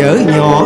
vẫn nhỏ,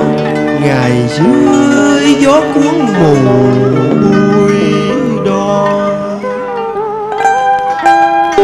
ngày dưới gió cuốn mù bụi đo.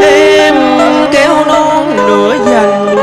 Em kéo non nửa dành,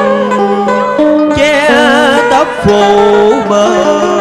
che tóc phủ bờ.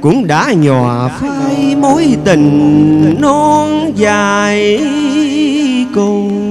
Cũng đã nhòa phai mối tình non dài cùng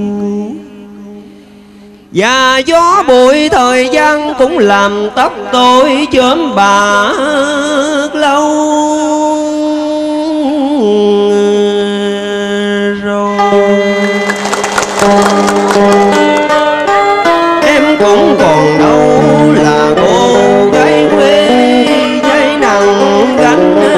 và gió bụi thời gian cũng làm tóc tôi chớm bạc lâu.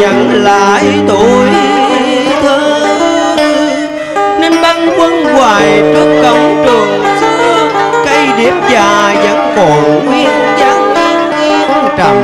Nhận lại tuổi thơ. Nên băng quân hoài trước cổng trường xưa, Cây điệp già vẫn còn nguyên dáng yên yên trầm.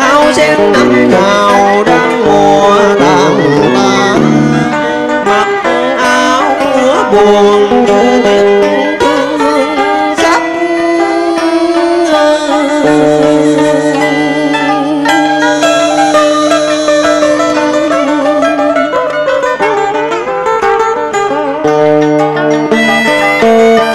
Áo sen năm nào đang mùa tàn ta mặc áo của buồn như tiếng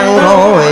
sen tàn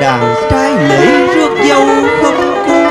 đàn trai lễ rước dâu không cung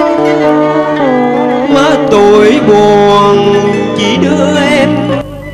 má tuổi buồn, chỉ đưa em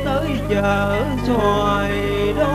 tới chợ xoài đó.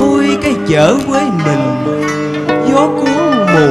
Ôi cái chợ quê mình, gió cuốn mù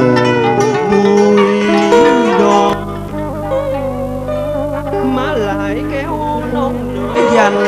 bụi đo má lại kéo nông nửa dành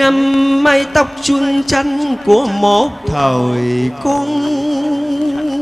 năm mái tóc chuông chăn của một thời con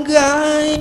gái.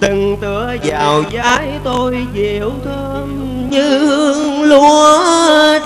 Từng tựa vào vai tôi dịu thơm như hương lúa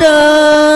trên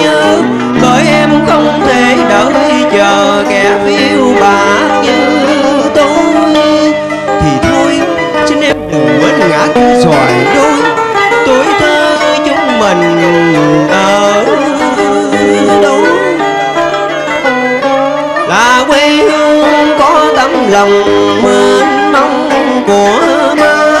tấm lòng mênh mong của má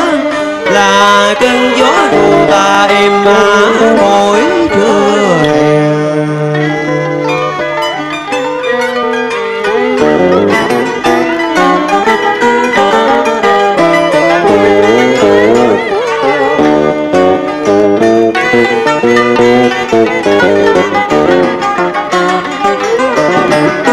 là cơn gió ta êm mà mỗi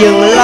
you lose.